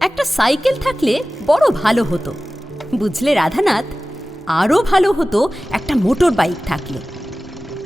একটা সাইকেল থাকলে বড় ভালো হতো। বুঝলে রাধানাথ? আরও ভালো হতো একটা মোটর বাইক থাকলে।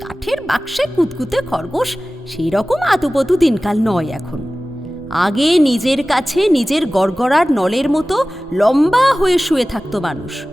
কাঠের বাক্সে কুতকুতে খরগোশ সেই রকম আতুপতু দিনকাল নয় এখন। আগে নিজের কাছে নিজের গড়গড়ার নলের মতো লম্বা হয়ে শুয়ে থাকতো মানুষ।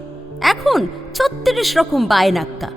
এখন ছত্রিশ রকম বায়নাক্কা।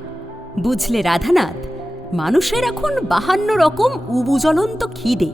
বুঝলে রাধানাথ? মানুষের এখন বাহান্ন রকম উবুজলন্ত খিদে।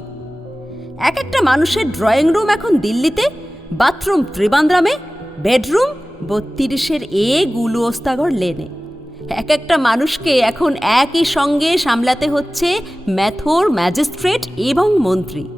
এক একটা মানুষের ড্রয়িং রুম এখন দিল্লিতে বাথরুম ত্রিবান্দ্রামে বেডরুম বত্রিশের এ গুলু ওস্তাগর লেনে এক একটা মানুষকে এখন একই সঙ্গে সামলাতে হচ্ছে ম্যাথর ম্যাজিস্ট্রেট এবং মন্ত্রী।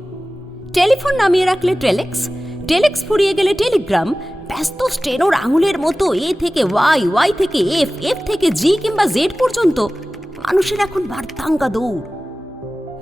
টেলিফোন নামিয়ে রাখলে টেলেক্স টেলেক্স ফুরিয়ে গেলে টেলিগ্রাম ব্যস্ত স্টেনোর আঙুলের মতো এ থেকে ওয়াই ওয়াই থেকে এফ এফ থেকে জি কিংবা জেড পর্যন্ত মানুষের এখন বার্তাঙ্গা দৌড়।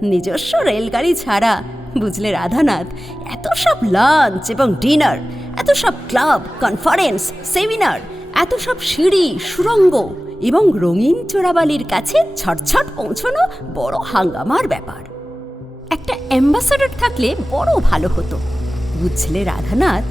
নিজস্ব রেলগাড়ি ছাড়া বুঝলে রাধানাথ, এত সব লাঞ্চ এবং ডিনার এত সব ক্লাব কনফারেন্স সেমিনার এত সব সিঁড়ি, সুরঙ্গ এবং রঙিন চোরাবালির কাছে ছটছট পৌঁছনো বড় হাঙ্গামার ব্যাপার। একটা অ্যাম্বাসাডার থাকলে বড় ভালো হতো, বুঝলে রাধানাথ?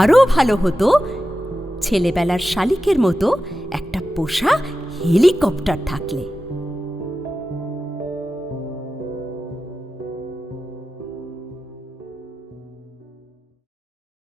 আরও ভালো হতো, ছেলেবেলার শালিকের মতো একটা পোষা হেলিকপ্টার থাকলে।